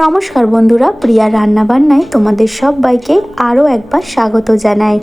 নমস্কার বন্ধুরা, প্রিয়া রান্নাবান্নায় তোমাদের সবাইকে আরও একবার স্বাগত জানাই।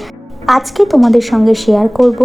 আজকে তোমাদের সঙ্গে শেয়ার করব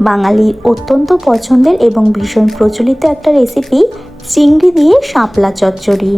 বাঙালি অত্যন্ত পছন্দের এবং ভীষণ প্রচলিত একটা রেসিপি চিংড়ি দিয়ে শাপলা চচ্চড়ি।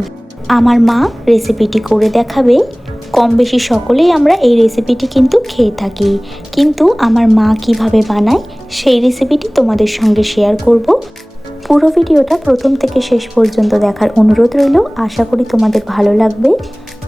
আমার মা রেসিপিটি করে দেখাবে। কম বেশি সকলেই আমরা এই রেসিপিটি কিন্তু খেয়ে থাকি। কিন্তু আমার মা কীভাবে বানায় সেই রেসিপিটি তোমাদের সঙ্গে শেয়ার করব। পুরো ভিডিওটা প্রথম থেকে শেষ পর্যন্ত দেখার অনুরোধ রইল। আশা করি তোমাদের ভালো লাগবে।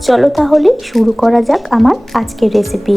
চলো তাহলে শুরু করা যাক আমার আজকের রেসিপি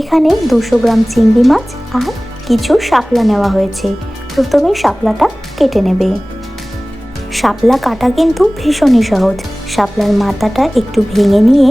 এখানে দুশো গ্রাম চিংড়ি মাছ আর কিছু শাপলা নেওয়া হয়েছে। প্রথমে শাপলাটা কেটে নেবে। শাপলা কাটা কিন্তু ভীষণই সহজ। শাপলার মাথাটা একটু ভেঙে নিয়ে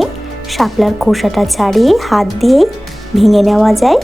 শাপলার খোসাটা ছাড়িয়ে হাত দিয়েই ভেঙে নেওয়া যায়।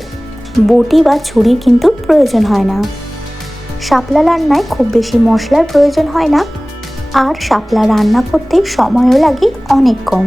বটি বা ছুরির কিন্তু প্রয়োজন হয় না। শাপলা রান্নায় খুব বেশি মশলার প্রয়োজন হয় না। আর শাপলা রান্না করতে সময়ও লাগে অনেক কম।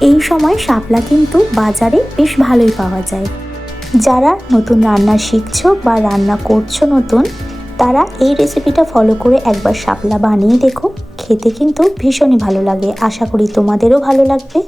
এই সময় শাপলা কিন্তু বাজারে বেশ ভালোই পাওয়া যায়। যারা নতুন রান্না শিখছো বা রান্না করছ নতুন, তারা এই রেসিপিটা ফলো করে একবার শাপলা বানিয়ে দেখো। খেতে কিন্তু ভীষণই ভালো লাগে। আশা করি তোমাদেরও ভালো লাগবে।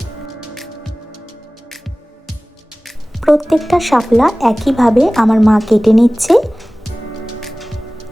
প্রত্যেকটা শাপলা একইভাবে আমার মা কেটে নিচ্ছে।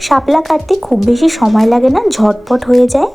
শাপলা কাটতে খুব বেশি সময় লাগে না, ঝটপট হয়ে যায়।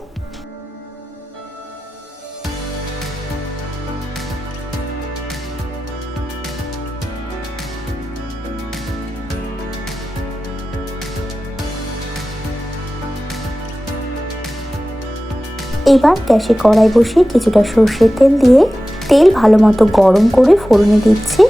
এবার গ্যাসে কড়াই বসিয়ে কিছুটা সর্ষের তেল দিয়ে তেল ভালো মতো গরম করে ফোড়নে দিচ্ছি।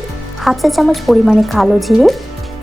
হাফ চা চামচ পরিমাণে কালো জিরে।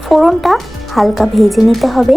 ফোড়নটা হালকা ভেজে নিতে হবে।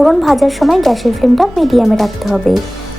ফোড়ন ভাজার সময় গ্যাসের ফ্লেমটা মিডিয়ামে রাখতে হবে।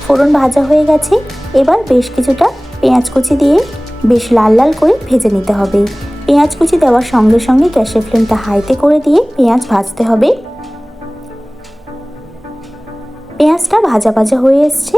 ফোড়ন ভাজা হয়ে গেছে, এবার বেশ কিছুটা পেঁয়াজ কুচি দিয়ে বেশ লাল লাল করে ভেজে নিতে হবে। পেঁয়াজ কুচি দেওয়ার সঙ্গে সঙ্গে গ্যাসের ফ্লেমটা হাইতে করে দিয়ে পেঁয়াজ ভাজতে হবে। পেঁয়াজটা ভাজা ভাজা হয়ে এসছে,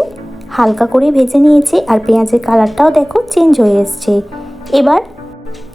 হালকা করে ভেজে নিয়েছি আর পেঁয়াজের কালারটাও দেখো চেঞ্জ হয়ে এসছে। এবার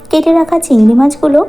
কেটে রাখা চিংড়ি মাছগুলো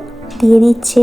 দিয়ে দিচ্ছে।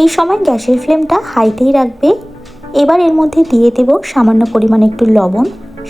এই সময় গ্যাসের ফ্লেমটা হাইতেই রাখবে। এবার এর মধ্যে দিয়ে দেব সামান্য পরিমাণে একটু লবণ,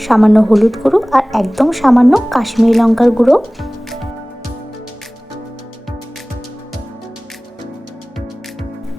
সামান্য হলুদ গুঁড়ো আর একদম সামান্য কাশ্মীরি লঙ্কার গুঁড়ো।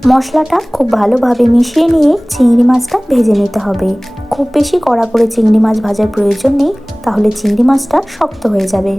মশলাটা খুব ভালোভাবে মিশিয়ে নিয়ে চিংড়ি মাছটা ভেজে নিতে হবে। খুব বেশি কড়া করে চিংড়ি মাছ ভাজার প্রয়োজন নেই, তাহলে চিংড়ি মাছটা শক্ত হয়ে যাবে।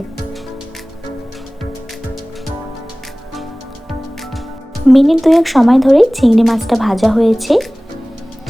মিনিট দুয়েক সময় ধরে চিংড়ি মাছটা ভাজা হয়েছে।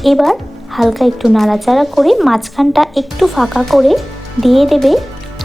এবার হালকা একটু নাড়াচাড়া করে মাঝখানটা একটু ফাঁকা করে দিয়ে দেবে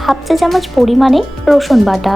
হাফ চা চামচ পরিমাণে রসুন বাটা।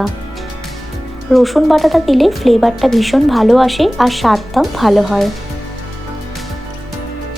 রসুন বাটাটা দিলে ফ্লেভারটা ভীষণ ভালো আসে আর স্বাদটাও ভালো হয়।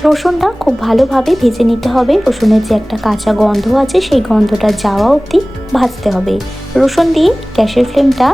রসুনটা খুব ভালোভাবে ভেজে নিতে হবে। রসুনের যে একটা কাঁচা গন্ধ আছে, সেই গন্ধটা যাওয়া অবধি ভাজতে হবে। রসুন দিয়ে গ্যাসের ফ্লেমটা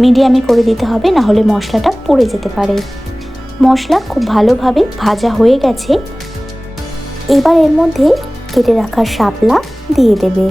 মিডিয়ামে করে দিতে হবে, না হলে মশলাটা পুড়ে যেতে পারে। মশলা খুব ভালোভাবে ভাজা হয়ে গেছে। এবার এর মধ্যে কেটে রাখা শাপলা দিয়ে দেবে।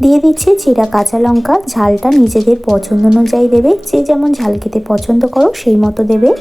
দিয়ে দিচ্ছে চিরা কাঁচা লঙ্কা, ঝালটা নিজেদের পছন্দ অনুযায়ী দেবে। যে যেমন ঝাল খেতে পছন্দ করো, সেই মতো দেবে।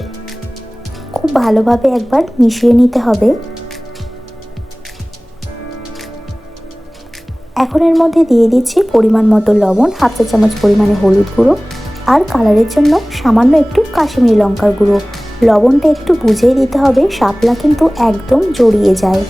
খুব ভালোভাবে একবার মিশিয়ে নিতে হবে। এখন এর মধ্যে দিয়ে দিচ্ছি পরিমাণ মতো লবণ, হাফ চা চামচ পরিমাণে হলুদ গুঁড়ো আর কালারের জন্য সামান্য একটু কাশ্মীরি লঙ্কার গুঁড়ো। লবণটা একটু বুঝিয়ে দিতে হবে, শাপলা কিন্তু একদম জড়িয়ে যায়।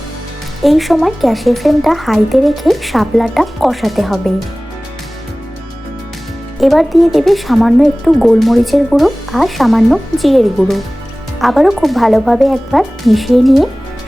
এই সময় গ্যাসের ফ্লেমটা হাইতে রেখে শাপলাটা কষাতে হবে। এবার দিয়ে দেবে সামান্য একটু গোলমরিচের গুঁড়ো আর সামান্য জিরের গুঁড়ো। আবারও খুব ভালোভাবে একবার মিশিয়ে নিয়ে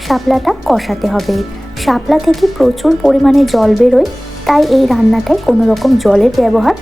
শাপলাটা কষাতে হবে। শাপলা থেকে প্রচুর পরিমাণে জল বেরোয়, তাই এই রান্নাটায় কোনো রকম জলের ব্যবহার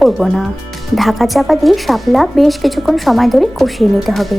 করব না। ঢাকা চাপা দিয়ে শাপলা বেশ কিছুক্ষণ সময় ধরে কষিয়ে নিতে হবে।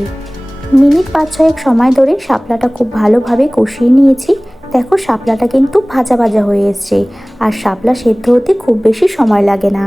মিনিট পাঁচ ছয়েক সময় ধরে শাপলাটা খুব ভালোভাবে কষিয়ে নিয়েছি। দেখো শাপলাটা কিন্তু ভাজা ভাজা হয়ে এসছে, আর শাপলা সেদ্ধ হতে খুব বেশি সময় লাগে না।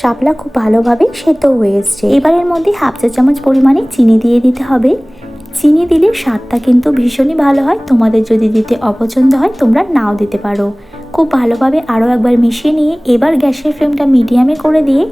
শাপলা খুব ভালোভাবে সেদ্ধ হয়ে এসছে। এবারের মধ্যে হাফ চা চামচ পরিমাণে চিনি দিয়ে দিতে হবে। চিনি দিলে স্বাদটা কিন্তু ভীষণই ভালো হয়। তোমাদের যদি দিতে অপছন্দ হয়, তোমরা নাও দিতে পারো। খুব ভালোভাবে আরও একবার মিশিয়ে নিয়ে এবার গ্যাসের ফ্লেমটা মিডিয়ামে করে দিয়ে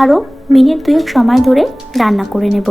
আরও মিনিট দুয়েক সময় ধরে রান্না করে নেব।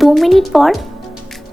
দু মিনিট পর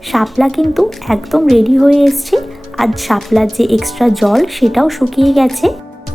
শাপলা কিন্তু একদম রেডি হয়ে এসছে আর শাপলার যে এক্সট্রা জল সেটাও শুকিয়ে গেছে।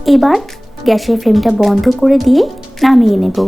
এবার গ্যাসের ফ্লেমটা বন্ধ করে দিয়ে নামিয়ে নেব।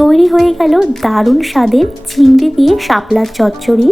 তৈরি হয়ে গেল দারুণ স্বাদের চিংড়ি দিয়ে শাপলার চচ্চড়ি।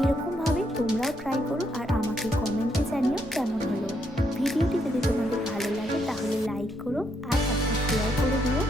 এরকমভাবে তোমরাও ট্রাই করো আর আমাকে কমেন্টে জানিও কেমন হলো। ভিডিওটি যদি তোমাদের ভালো লাগে তাহলে লাইক করো আর শেয়ার করে দিও।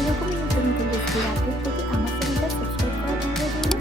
এরকমই নতুন নতুন রেসিপি আপডেট আমার চ্যানেলটা সাবস্ক্রাইব করা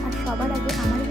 আর সবার আগে আমার